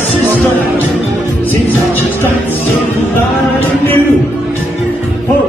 sister. Oh,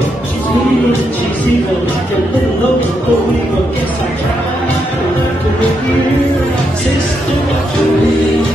what you need,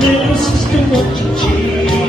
little sister, what you cheat.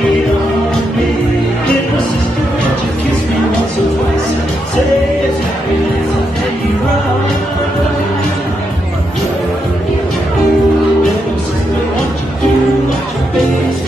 face